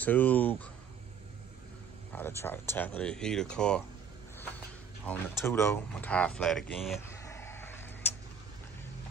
tube. I'll try to tackle that heater core on the two though. My car flat again.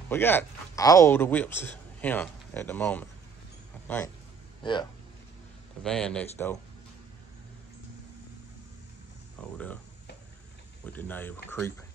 We got all the whips here at the moment. I think. Yeah. The van next door. Over there. With the neighbor creeping.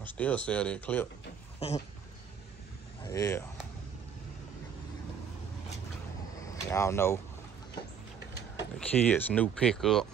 I still sell that clip. yeah. Y'all know the kid's new pickup.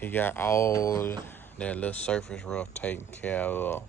He got all that little surface rough taken care of.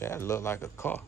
That look like a car.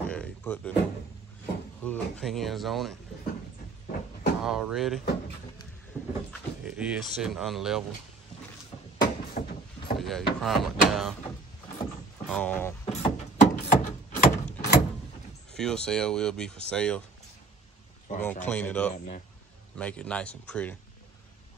Yeah, he put the new hood pins on it already. It is sitting unlevel. But yeah, you prime it down. Um, fuel cell will be for sale. We're gonna clean it up, make it nice and pretty.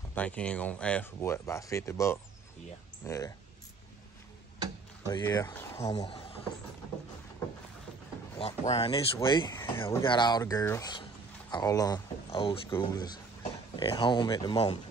I think he ain't gonna ask for what about 50 bucks. Yeah. Yeah. But yeah, I'm gonna walk around this way. Yeah, we got all the girls, all on old schools at home at the moment.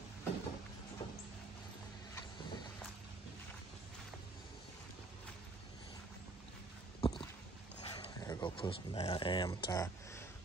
Go put some down ammo time.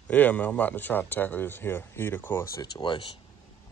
Yeah, man, I'm about to try to tackle this here heater core situation.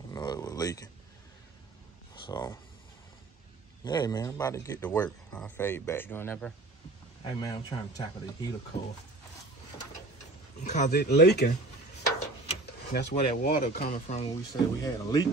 I know it was leaking. So, yeah, man, I'm about to get to work. I'll fade back. You doing that, bro? Hey, man, I'm trying to tackle the heater core. Because it leaking. That's where that water coming from when we said we had a leak.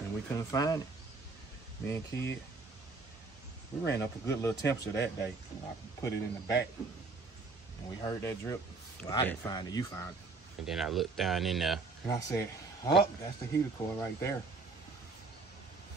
And we couldn't find it. Me and kid, we ran up a good little temperature that day. I put it in the back. And we heard that drip. Well, I didn't find it. You found it. And then I looked down in there. And I said, oh, that's the heater core right there.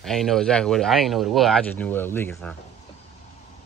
I ain't know exactly what it, I ain't know what it was. I just knew where it was leaking from.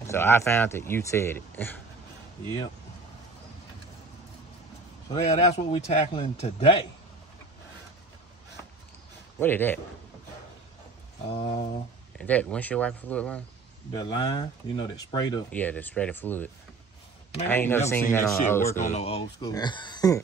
So I found it. You said it. Yep. So yeah, that's what we're tackling today. what is that? Uh, Is that windshield wiper fluid line? the line, you know, that sprayed up. Yeah, the sprayed the fluid. Man, I ain't never seen that on shit old work school. on no old school.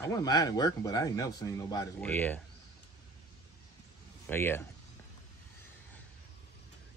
I wouldn't mind it working, but I ain't never seen nobody's work. Yeah. But yeah.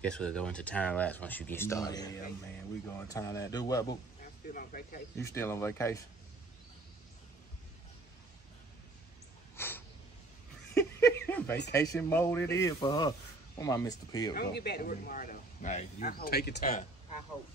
Guess we'll go into time lapse once you get started. Yeah, man, we going time that. Do what, boo? I'm still on vacation. You still on vacation? vacation mode it is for her. Where my Mr. Pibb I'm gonna get back to work tomorrow though. Hey, you I hope. take your time. I hope.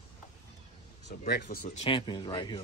It's a breakfast of champions right here.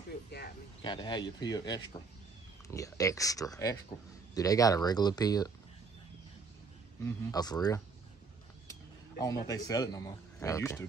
Got to have your Pibb extra, Yeah, extra. extra. Do they got a regular Pibb? Mm-hmm. Oh, for real? I don't know if they sell it no more. They Okay. used to.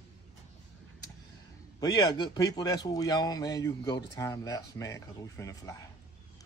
But yeah, good people. That's what we on, man. You can go to time lapse, man, because we finna fly.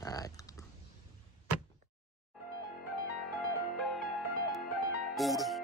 All right. Buddha.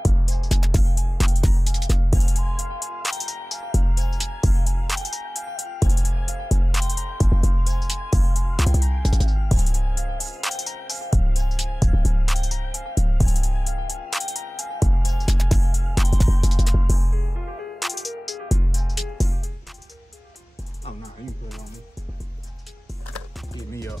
Get me up.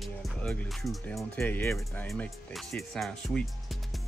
Yeah, the ugly truth. They don't tell you everything. Make that shit sound sweet.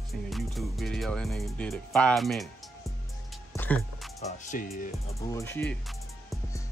Seen a YouTube video, that nigga did it five minutes. oh shit, a bullshit.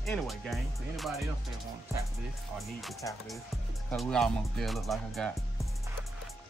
Anyway, gang, for anybody else that want to tackle this or need to tackle this, cause we almost there. Look like I got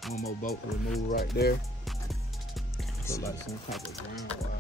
one more boat to remove right there. Look like some type of ground wire.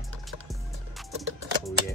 Oh, yeah.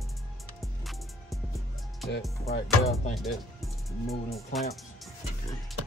That right there, I think that's removing them clamps.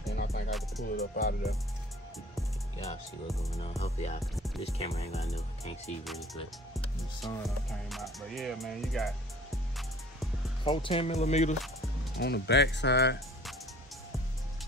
And I think I can pull it up out of there. Y'all see what's going on. Hopefully, y'all This camera ain't got enough. Can't see really, but The sun came out. But yeah, man, you got 410 millimeters on the back side.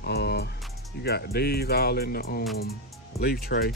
Uh, you got these all in the um leaf tray.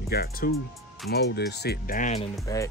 You got two that sit down in the back.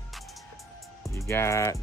You got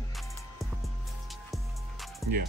yeah.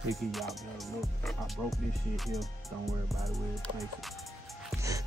Sticky y'all gotta look. I broke this shit here. Don't worry about it. We'll replace it.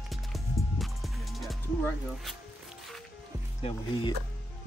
Yeah, you got two right here. That one hit.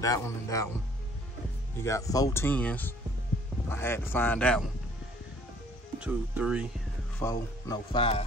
That one and that one. You got four tens. I had to find that one. Two, three, four, no, five.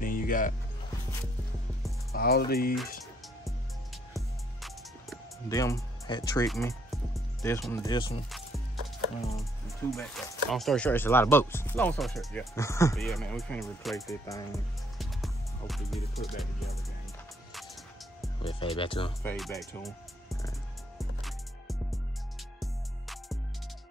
Then you got all of these. Them had tricked me. This one, this one. Um, two back there. long story short, it's a lot of boats. Long story short, yeah. but yeah, man, we finna replace that thing. Hopefully get it put back together, gang. We'll fade back to him. Fade back to him.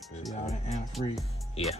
See all that antifreeze. Yeah.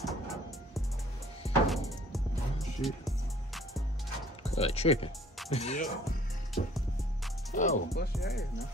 Shit. Good tripping. Yep. Oh. Bust your ass now.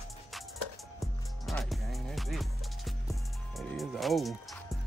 Alright, gang, that's it. That is the old.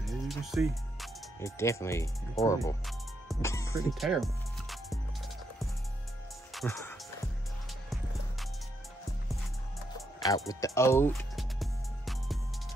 As you can see, It's definitely horrible. pretty terrible. Out with the old.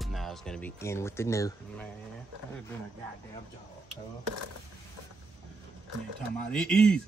Now it's gonna be in with the new. Man, that has been a goddamn job. Huh? Man, talking about it easy.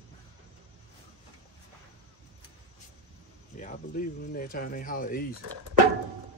Yeah, I believe when that time they holler easy.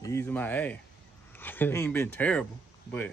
Easy my ass. it ain't been terrible, but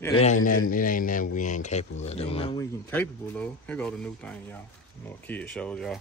It ain't nothing. It ain't nothing we ain't capable of Ain't doing. nothing we ain't capable though. Here go the new thing, y'all. More kid shows y'all.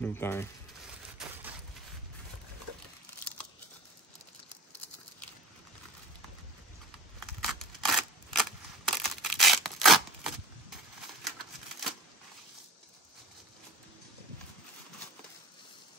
New thing.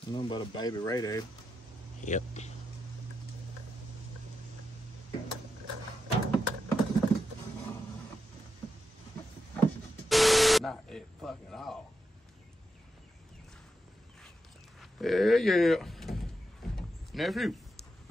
Nothing but a baby radiator. Yep. Not at fucking all. Yeah, yeah. Nephew.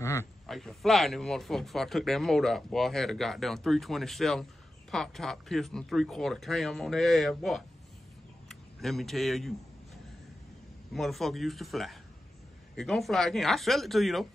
Uh-huh. I used to fly in them motherfuckers before I took that motor out. Boy, I had a goddamn 327 pop top piston, three quarter cam on the ass, boy. Let me tell you, motherfucker used to fly. It gonna fly again. I sell it to you though.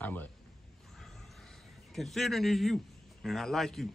How much? Considering it's you, and I like you.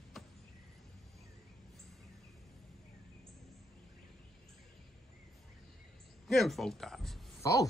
Give me four thousand. Four.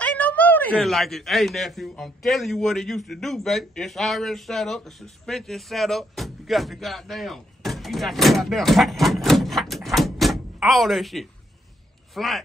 Ain't no more than like it. Hey nephew, I'm telling you what it used to do, baby. It's already set up. The suspension set up. You got the goddamn. You got the goddamn. all that shit. Flying.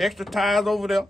Extra tires over there.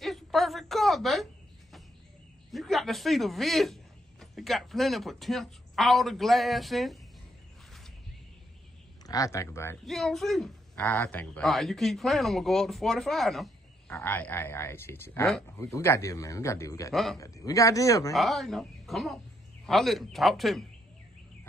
It's a perfect car, baby. You got to see the vision. It got plenty of potential. All the glass in it. I think about it. You don't see. I, I think about All it. right, you keep playing, I'm gonna go up to 45 now. I, I, I, I shit you. Yeah. I, we, we got deal, man. We got deal. We got deal. Huh? We got deal. We got deal, man. All right, now, come on. I'll let him talk to me.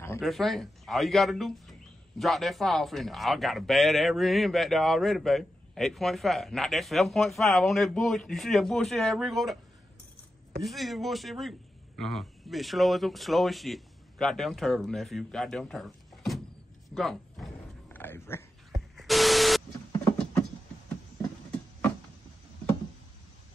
I'm just saying. All you gotta do, drop that file off in there. I got a bad ass rear end back there already, baby. 8.5. Not that 7.5 on that bullshit. You see that bullshit ass rig over there? You see that bullshit rig? Uh-huh. Bitch, slow as slow as shit. Goddamn turtle, nephew. Goddamn turtle. Go. All right, bro.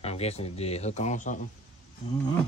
I'm guessing it did hook on something. Mm-hmm.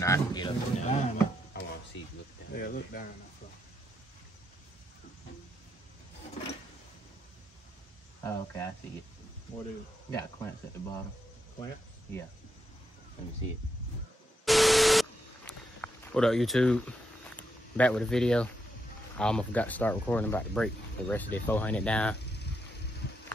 Nah, I can get up and down. Down, I want to see. Look at that. Yeah, look down that floor. Oh, okay, I see it. What is it? Got clamps at the bottom. Plant? Yeah. Let me see it. What up, YouTube? Back with a video. I almost forgot to start recording. About to break the rest of the 400 down.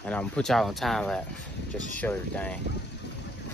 And I'm gonna put y'all on time lapse just to show everything.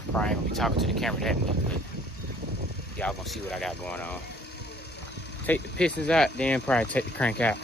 Probably gonna be talking to the camera that much, but y'all gonna see what I got going on. Take the pistons out, then probably take the crank out.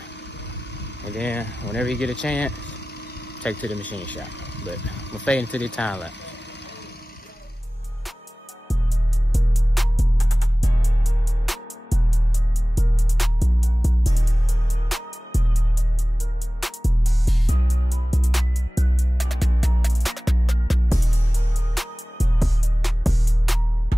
And then whenever you get a chance, take to the machine shop. But I'm gonna fade into the time lapse.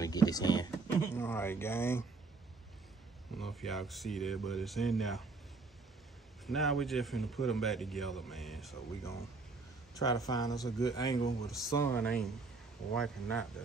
We get this in. All right, gang. I don't know if y'all can see that, but it's in now. Now we just finna put them back together, man. So we gonna try to find us a good angle where the sun ain't wiping out the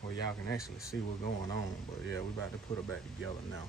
where y'all can actually see what's going on. But yeah, we about to put it back together now.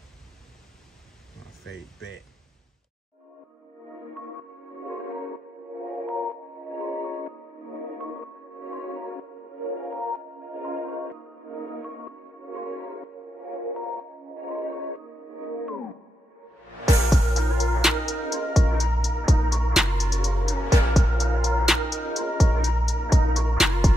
Gonna fade back.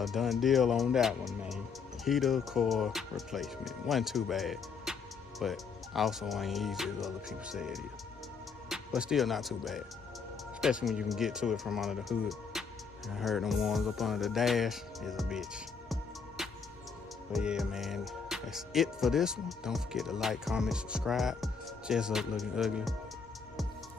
So done deal on that one, man. Heater core replacement. Wasn't too bad, but also ain't easy as other people say it is. But still not too bad, especially when you can get to it from under the hood. I heard them ones up under the dash is a bitch. But yeah, man, that's it for this one. Don't forget to like, comment, subscribe. Just up looking ugly.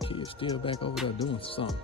Kid's still back over there doing something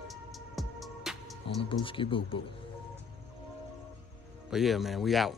on the booski boo boo. But yeah, man, we out.